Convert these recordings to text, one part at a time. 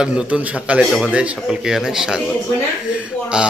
আর নতুন সকালে তোমাদের সকলকে জানাই স্বাগত।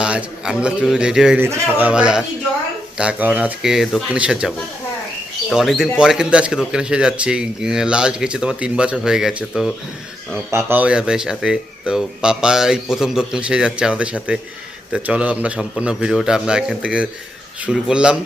আজ আমরা একটু রেডি হয়ে নিয়েছি সকালবেলা। তার কারণ আজকে দক্ষিণেশ্বর যাব। তো অনেকদিন পরে কিন্তু আজকে দক্ষিণেশ্বর যাচ্ছি। লাস্ট গেছে তোমার তিন বছর হয়ে গেছে, তো পাপাও যাবে সাথে। তো পাপা এই প্রথম দক্ষিণেশ্বর যাচ্ছে আমাদের সাথে। তো চলো আমরা সম্পূর্ণ ভিডিওটা আমরা এখান থেকে শুরু করলাম।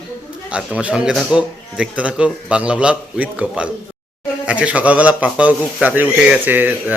আর তোমার সঙ্গে থাকো, দেখতে থাকো বাংলা ব্লগ উইথ গোপাল আজকে সকালবেলা পাপাও খুব তাড়াতাড়ি উঠে গেছে,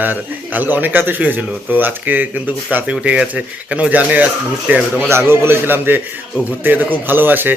আর কালকে অনেক রাতে শুয়েছিল, তো আজকে কিন্তু খুব তাড়াতাড়ি উঠে গেছে। কেন ও জানে আজ ঘুরতে যাবে? তোমাদের আগেও বলেছিলাম যে ও ঘুরতে যেতে খুব ভালোবাসে,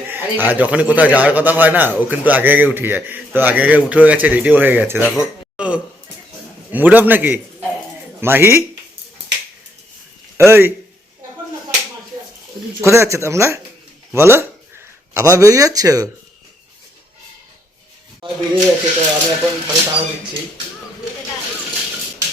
আর যখনই কোথাও যাওয়ার কথা হয় না, ও কিন্তু আগে আগে উঠে যায়। তো আগে আগে উঠেও গেছে রেডিও হয়ে গেছে। দেখো মুড অফ নাকি? মাহি? ওই কোথায় যাচ্ছে তোমরা? বলো, আবার বেরিয়ে যাচ্ছ? বেরিয়ে যাচ্ছে তো আমি এখন ঘরে তাও দিচ্ছি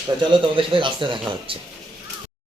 তো চলো তোমাদের সাথে রাস্তায় দেখা হচ্ছে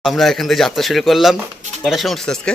আমরা এখান থেকে যাত্রা শুরু করলাম কটার সময় উঠছে আজকে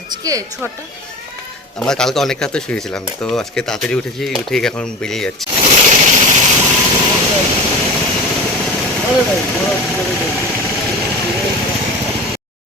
আজকে ছটা আমরা কালকে অনেক রাতে শুয়েছিলাম তো আজকে তাড়াতাড়ি উঠেছি উঠে এখন বেরিয়ে যাচ্ছি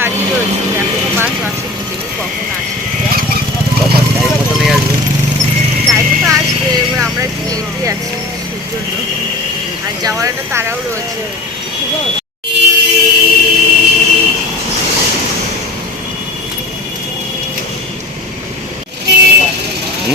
দাঁড়িয়ে রয়েছি এখনও বাস আসে দেখি কখন আসে টাইম মতো নিয়ে আসবে টাইম তো আসবে এবার আমরা একটু লেটই আছি সেই জন্য আর যাওয়ার একটা তারাও রয়েছে হুম যখন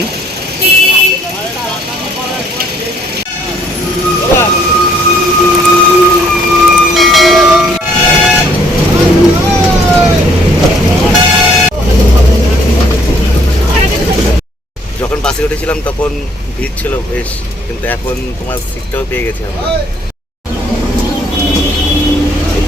বাসে উঠেছিলাম তখন ভিড় ছিল বেশ, কিন্তু এখন তোমার সিটটাও পেয়ে গেছি আমরা।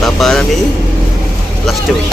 পাপা আর আমি লাস্টে বসে?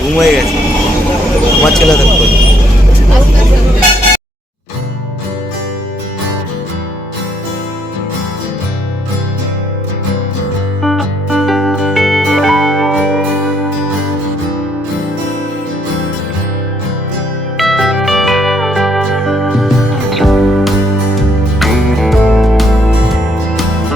ঘুম হয়ে গেছে। তোমার ছেলে তখন বাস আজকে খুব স্লো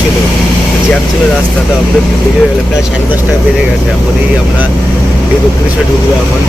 ছিল জ্যাম ছিল রাস্তাতে আমাদের বেজে গেলে প্রায় সাড়ে দশটা বেড়ে গেছে। এখনই আমরা এই দক্ষিণেশ্বর ঢুকবো এখন।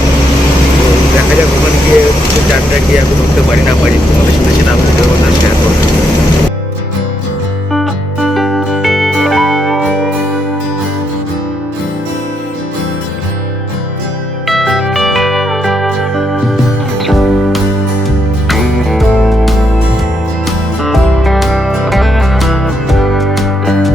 দেখা যাক ওখানে গিয়ে চারটা গিয়ে এখন উঠতে পারি না পারি, তোমাদের সাথে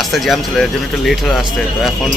রাস্তায় জ্যাম ছিল এর জন্য একটু লেট হলো আসতে তো এখন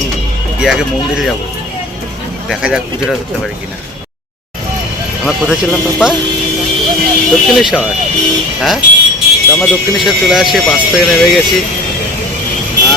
গিয়ে আগে মন্দিরে যাব। দেখা যাক পুজোটা করতে পারি কিনা। আমরা কোথায় ছিলাম পাপা? দক্ষিণেশ্বর। হ্যাঁ? তো আমরা দক্ষিণেশ্বর চলে আসি বাস থেকে নেমে গেছি।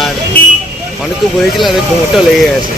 আর অনেকে বলেছিলাম যে কোমরটাও লেগে গেছে।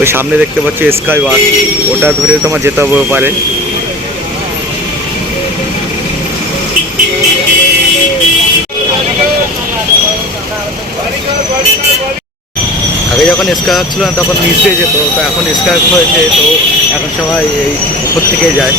ওই সামনে দেখতে পাচ্ছি স্কাই ওয়াক ওটা ধরে তোমার যেতে হবে পারে আগে যখন স্কার্ফ ছিল না, তখন নিচ যেত, তো এখন স্কার্ফ হয়েছে, তো এখন সবাই এই উপর থেকে যায়।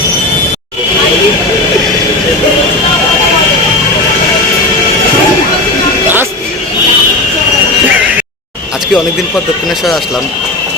আজকে অনেকদিন পর দক্ষিণেশ্বর আসলাম,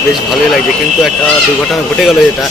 বেশ ভালোই লাগছে, কিন্তু একটা দুর্ঘটনা ঘটে গেলো যেটা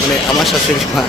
মানে আমার শাশুড়ি মা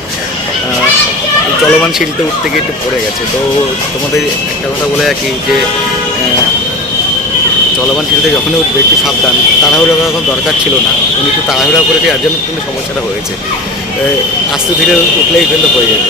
চলমান সিঁড়িতে উঠতে গিয়ে একটু পড়ে গেছে। তো তোমাদের একটা কথা বলে রাখি যে চলমান সিঁড়িতে যখনই উঠবে, একটু সাবধান। তাড়াহুড়া করার কোনো দরকার ছিল না। উনি একটু তাড়াহুড়া করে যার জন্য কিন্তু সমস্যাটা হয়েছে। আস্তে ধীরে উঠলেই কিন্তু হয়ে যেত।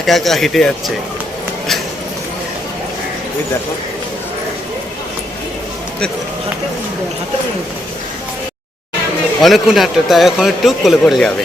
একা একা হেঁটে যাচ্ছে। দেখো। অনেকক্ষণ হাঁটতে, তাই এখন একটু কোলে করে যাবে।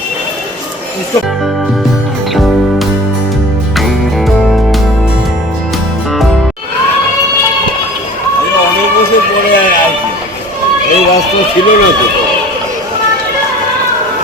ছিল না তো।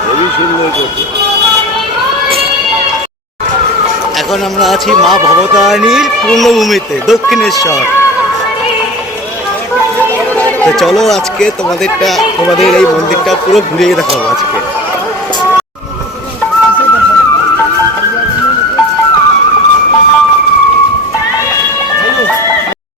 খুবই সুন্দর করছে। এখন আমরা আছি মা ভবতারিণীর পূর্ণভূমিতে, দক্ষিণেশ্বর। তো চলো আজকে তোমাদেরটা, তোমাদের এই মন্দিরটা পুরো ঘুরিয়ে দেখাবো আজকে।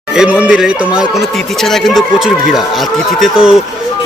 এই মন্দিরে তোমার কোনো তিথি ছাড়া কিন্তু প্রচুর ভিড়া আর তিথিতে তো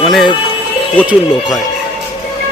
মানে প্রচুর লোক হয়।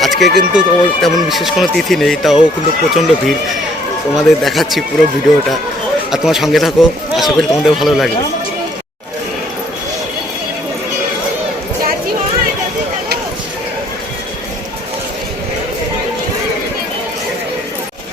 আজকে কিন্তু তেমন বিশেষ কোনো তিথি নেই, তাও কিন্তু প্রচণ্ড ভিড়। তোমাদের দেখাচ্ছি পুরো ভিডিওটা আর তোমার সঙ্গে থাকো আশা করি তোমাদের ভালো লাগবে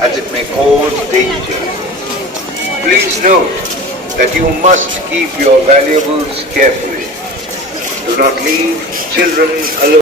as it may cause danger. Please note that you must keep your valuables carefully. Do not leave children alone.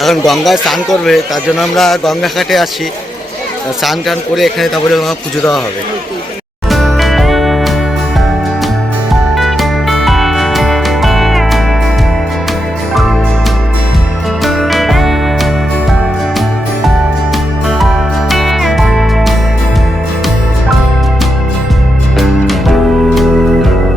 এখন গঙ্গায় স্নান করবে তার জন্য আমরা গঙ্গা ঘাটে আসি স্নান টান করে এখানে তারপরে পুজো দেওয়া হবে।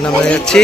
এখন আমরা যাচ্ছি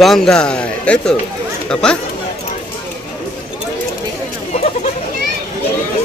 গঙ্গায় তাই তো? পাপা?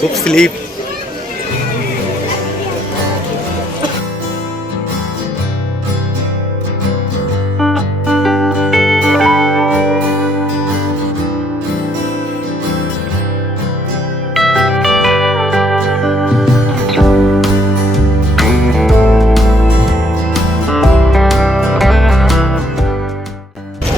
খুব স্লিপ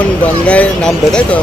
এখন গঙ্গায় নামবে তাই তো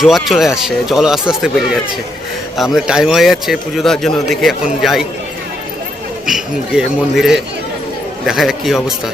জোয়ার চলে আসছে জল আস্তে আস্তে বেড়ে যাচ্ছে। আমাদের টাইম হয়ে যাচ্ছে পুজো দেওয়ার জন্য, দেখি এখন যাই। গিয়ে মন্দিরে দেখা যাক কী অবস্থা।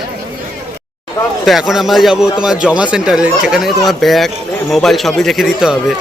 তো এখন আমরা যাব তোমার জমা সেন্টারে যেখানে তোমার ব্যাগ মোবাইল সবই রেখে দিতে হবে।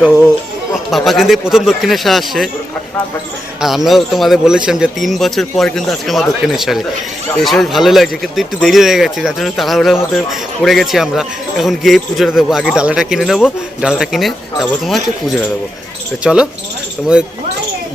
তো বাবা কিন্তু প্রথম দক্ষিণেশ্বর আসছে আর আমরাও তোমাদের বলেছিলাম যে তিন বছর পর কিন্তু আজকে আমার দক্ষিণেশ্বরে। এসে ভালো লাগছে, কিন্তু একটু দেরি হয়ে গেছে, যার জন্য তাড়াহুড়োর মধ্যে পড়ে গেছি আমরা। এখন গিয়ে পুজোটা দেবো। আগে ডালাটা কিনে নেব, ডালাটা কিনে তারপর তোমার হচ্ছে পুজোটা দেবো। তো চলো, তোমাদের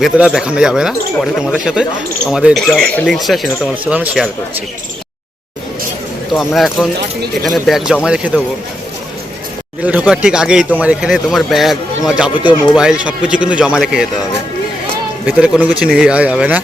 ভেতরে দেখানো যাবে না, পরে তোমাদের সাথে আমাদের যা ফিলিংসটা সেটা তোমাদের সাথে আমি শেয়ার করছি। তো আমরা এখন এখানে ব্যাগ জমা রেখে দেবো। হোটেলে ঢোকার ঠিক আগেই তোমার এখানে তোমার ব্যাগ তোমার যাবতীয় মোবাইল সব কিছু কিন্তু জমা রেখে যেতে হবে। ভেতরে কোনো কিছু নিয়ে যাওয়া যাবে না।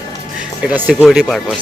এটা সিকিউরিটি পারপাস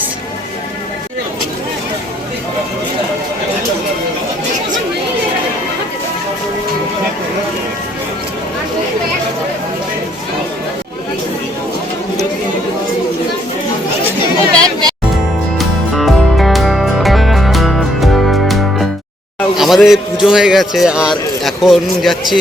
আমাদের পুজো হয়ে গেছে, আর এখন যাচ্ছি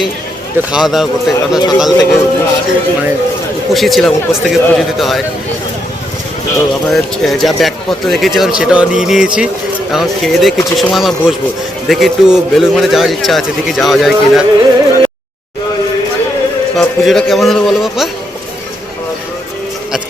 একটু খাওয়া দাওয়া করতে কারণ সকাল থেকে মানে উপসী ছিলাম, উপোস থেকে পুজো দিতে হয়। তো আমাদের যা ব্যাগপত্র রেখেছিলাম সেটাও নিয়ে নিয়েছি। এখন খেয়ে দিয়ে কিছু সময় আমরা বসবো। দেখি একটু বেলুর মানে যাওয়ার ইচ্ছা আছে, দেখি যাওয়া যায় কি না বা পুজোটা কেমন হলো বলো বাবা?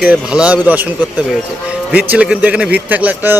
আজকে ভালোভাবে দর্শন করতে পেরেছে। ভিড় ছিল কিন্তু এখানে ভিড় থাকলে একটা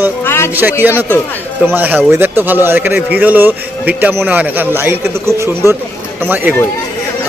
বিষয় কি জানো তো। তোমার হ্যাঁ ওয়েদার তো ভালো আর এখানে ভিড় হলো ভিড়টা মনে হয় না কারণ লাইন কিন্তু খুব সুন্দর তোমার এগোয়।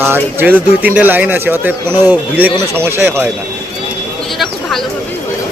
আর যেহেতু দুই তিনটে লাইন আছে অতএব কোনো ভিড়ে কোনো সমস্যাই হয় না। খুব ভালোভাবেই হলো।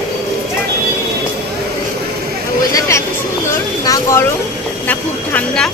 ওয়েদারটা এত সুন্দর না গরম না খুব ঠান্ডা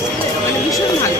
মানে ভীষণ ভালো।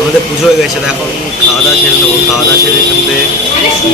আমাদের পুজো হয়ে গেছে এখন খাওয়া দাওয়া সেরে নেব খাওয়া দাওয়া সেরে এখান থেকে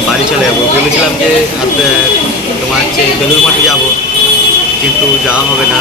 বাড়ি চলে যাব। ভেবেছিলাম যে তোমার হচ্ছে বেলুর মাঠে যাব, কিন্তু যাওয়া হবে না।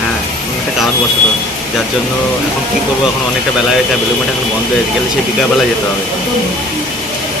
হ্যাঁ একটা কারণবশত। যার জন্য এখন কী করব, এখন অনেকটা বেলা হয়েছে বেলুর মাঠে এখন বন্ধ হয়ে গেলে সেই বিকালবেলা যেতে হবে।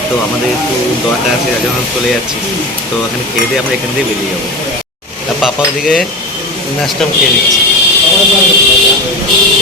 তো আমাদের একটু দরকার আছে, যার জন্য চলে যাচ্ছি। তো এখানে খেয়ে দিয়ে আমরা এখান দিয়ে বেরিয়ে যাব। আর পাপা ওদিকে নাস্তা খেয়ে নিচ্ছে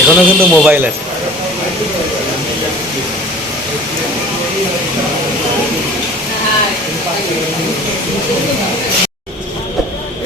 এখনও কিন্তু মোবাইল আছে।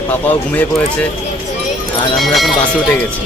পাপাও ঘুমিয়ে পড়েছে আর আমরা এখন বাসে উঠে গেছি।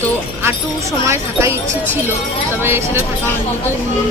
তো আটু সময় থাকার ইচ্ছে ছিল তবে সেটা থাকা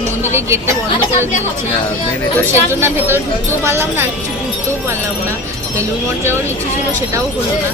মন্দিরের গেটটা বন্ধ করে দিয়েছে হ্যাঁ, তো সেই জন্য ভেতরে ঢুকতেও পারলাম না আর কিছু ঘুরতেও পারলাম না। বেলুর মঠ যাওয়ার ইচ্ছে ছিল সেটাও হলো না।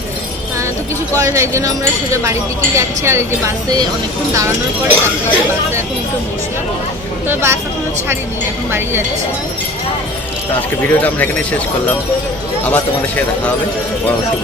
তো কিছু করা এই জন্য আমরা সোজা বাড়ির দিকেই যাচ্ছি। আর এই যে বাসে অনেকক্ষণ দাঁড়ানোর পরে তারপরে বাসে এখন একটু বসলাম। তবে বাস এখনও ছাড়িনি, এখন বাড়ি যাচ্ছি। তো আজকে ভিডিওটা আমরা এখানেই শেষ করলাম। আবার তোমাদের সাথে দেখা হবে। পরবর্তী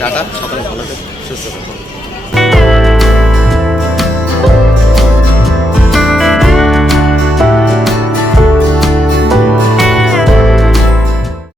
টাটা, সকলে ভালো থাকো, সুস্থ থাকো।